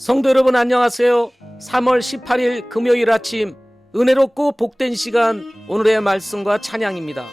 성도 여러분 안녕하세요. 3월 18일 금요일 아침 은혜롭고 복된 시간 오늘의 말씀과 찬양입니다.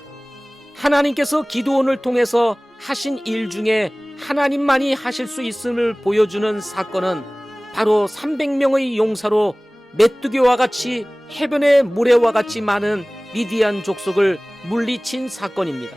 하나님께서 기도원을 통해서 하신 일 중에 하나님만이 하실 수 있음을 보여주는 사건은 바로 300명의 용사로 메뚜기와 같이 해변의 모래와 같이 많은 미디안 족속을 물리친 사건입니다.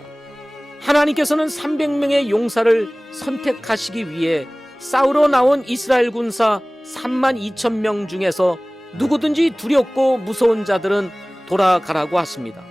하나님께서는 300명의 용사를 선택하시기 위해 싸우러 나온 이스라엘 군사 3만 2천 명 중에서 누구든지 두렵고 무서운 자들은 돌아가라고 하십니다.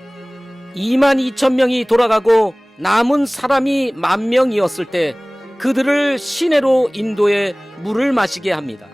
2만 2천 명이 돌아가고 남은 사람이 만 명이었을 때 그들을 시내로 인도해 물을 마시게 합니다.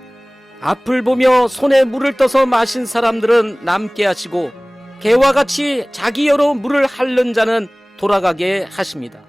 앞을 보며 손에 물을 떠서 마신 사람들은 남게 하시고 개와 같이 자기 여로 물을 핥는 자는 돌아가게 하십니다.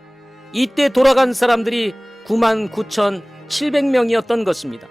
이때 돌아간 사람들이 9만 9천 700명이었던 것입니다.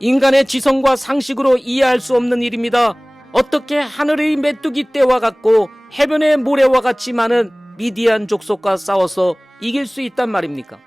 인간의 지성과 상식으로 이해할 수 없는 일입니다. 어떻게 하늘의 메뚜기 떼와 같고 해변의 모래와 같이 많은 미디안 족속과 싸워서 이길 수 있단 말입니까?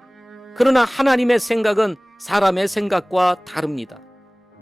그러나 하나님의 생각은 사람의 생각과 다릅니다.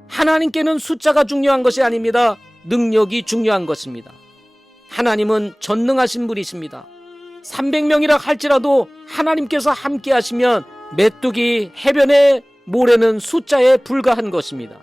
하나님께는 숫자가 중요한 것이 아닙니다. 능력이 중요한 것입니다. 하나님은 전능하신 분이십니다. 300명이라 할지라도 하나님께서 함께 하시면 메뚜기 해변의 모래는 숫자에 불과한 것입니다.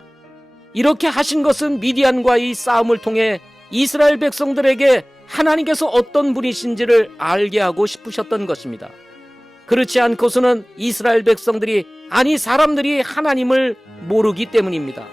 이렇게 하신 것은 미디안과의 싸움을 통해 이스라엘 백성들에게 하나님께서 어떤 분이신지를 알게 하고 싶으셨던 것입니다. 그렇지 않고서는 이스라엘 백성들이 아니 사람들이 하나님을 모르기 때문입니다.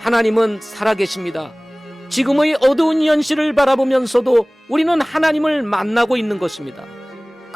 하나님은 살아계십니다. 지금의 어두운 현실을 바라보면서도 우리는 하나님을 만나고 있는 것입니다.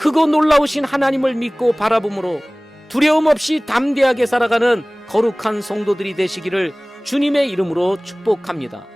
크고 놀라우신 하나님을 믿고 바라봄으로 두려움 없이 담대하게 살아가는 거룩한 성도들이 되시기를 주님의 이름으로 축복합니다.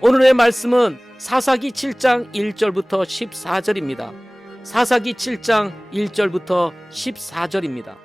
오늘의 말씀은 사사기 7장 1절부터 14절입니다. 사사기 7장 1절부터 14절입니다.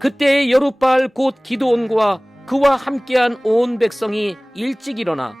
그때의 여룻바알 곧 기도원과 그와 함께한 온 백성이 일찍 일어나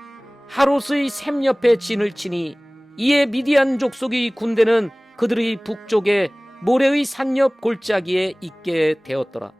하롯의 샘 옆에 진을 치니 이에 미디안 족속의 군대는 그들의 북쪽에 모래의 산옆 골짜기에 있게 되었더라.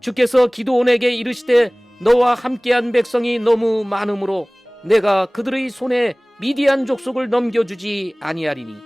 주께서 기도원에게 이르시되 너와 함께한 백성이 너무 많으므로 내가 그들의 손에 미디안 족속을 넘겨주지 아니하리니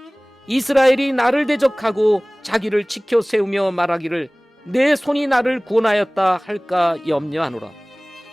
이스라엘이 나를 대적하고 자기를 지켜 세우며 말하기를 내 손이 나를 구원하였다 할까 염려하노라.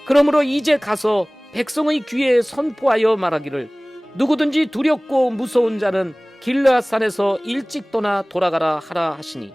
그러므로 이제 가서 백성의 귀에 선포하여 말하기를 누구든지 두렵고 무서운 자는 길라산에서 일찍 떠나 돌아가라 하라 하시니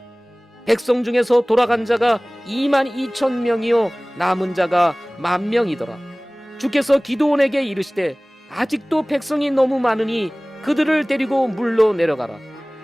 백성 중에서 돌아간 자가 2만 2천 명이요 남은 자가 만 명이더라. 주께서 기도원에게 이르시되 아직도 백성이 너무 많으니 그들을 데리고 물로 내려가라.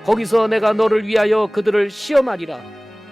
거기서 내가 너를 위하여 그들을 시험하리라.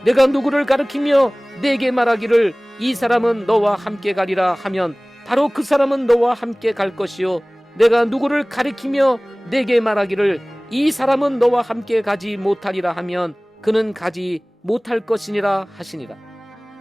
내가 누구를 가르키며 내게 말하기를 이 사람은 너와 함께 가리라 하면 바로 그 사람은 너와 함께 갈 것이요 내가 누구를 가리키며 내게 말하기를 이 사람은 너와 함께 가지 못하리라 하면 그는 가지 못할 것이니라 하시니라.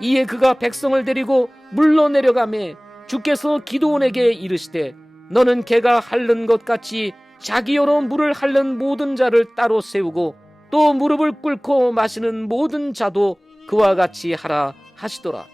이에 그가 백성을 데리고 물러 내려가매 주께서 기도원에게 이르시되 너는 개가 핥는 것 같이 자기여로 물을 핥는 모든 자를 따로 세우고 또 무릎을 꿇고 마시는 모든 자도 그와 같이 하라 하시더라.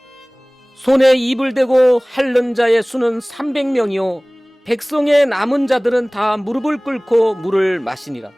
손에 입을 대고 핥는 자의 수는 300명이요 백성의 남은 자들은 다 무릎을 꿇고 물을 마시니라.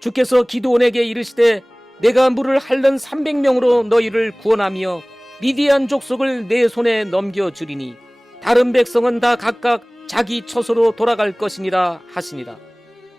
주께서 기도원에게 이르시되 내가 물을 핥는 300명으로 너희를 구원하며 미디안 족속을 내 손에 넘겨 주리니 다른 백성은 다 각각 자기 처소로 돌아갈 것이니라 하시니라.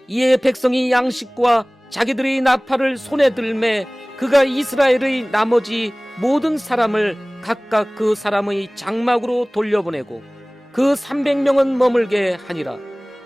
이에 백성이 양식과 자기들의 나팔을 손에 들매 그가 이스라엘의 나머지 모든 사람을 각각 그 사람의 장막으로 돌려보내고 그 300명은 머물게 하니라.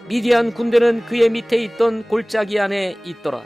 미디안 군대는 그의 밑에 있던 골짜기 안에 있더라.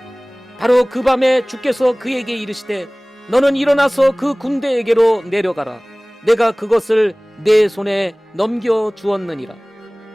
바로 그 밤에 주께서 그에게 이르시되 너는 일어나서 그 군대에게로 내려가라. 내가 그것을 내 손에 넘겨 주었느니라.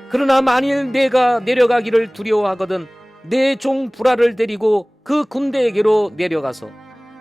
그러나 만일 내가 내려가기를 두려워하거든 내종 부라를 데리고 그 군대에게로 내려가서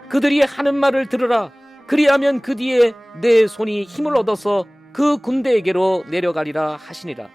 그들이 하는 말을 들으라. 그리하면 그 뒤에 내 손이 힘을 얻어서 그 군대에게로 내려가리라 하시니라.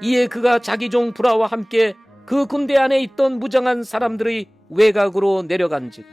이에 그가 자기 종 브라와 함께 그 군대 안에 있던 무장한 사람들의 외곽으로 내려간즉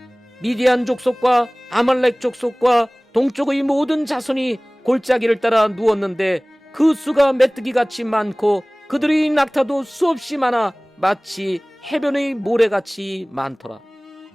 미디안 족속과 아말렉 족속과 동쪽의 모든 자손이 골짜기를 따라 누웠는데 그 수가 메뚜기 같이 많고 그들의 낙타도 수없이 많아 마치 해변의 모래같이 많더라.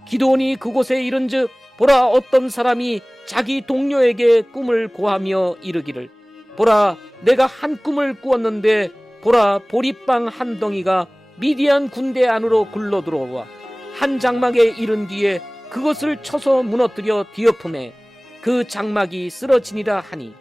기도원이 그곳에 이른즉 보라 어떤 사람이 자기 동료에게 꿈을 고하며 이르기를 보라 내가 한 꿈을 꾸었는데 보라 보리빵 한 덩이가 미디안 군대 안으로 굴러 들어와 한 장막에 이른 뒤에 그것을 쳐서 무너뜨려 뒤엎음에 그 장막이 쓰러지니라 하니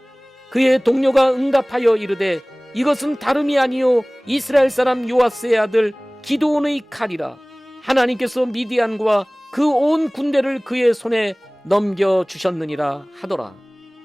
그의 동료가 응답하여 이르되 이것은 다름이 아니요 이스라엘 사람 요아스의 아들 기도온의 칼이라. 하나님께서 미디안과 그 온 군대를 그의 손에 넘겨 주셨느니라 하더라.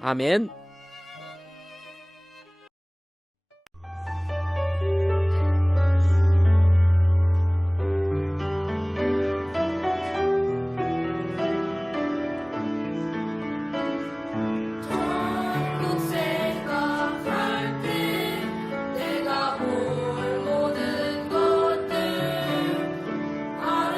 아멘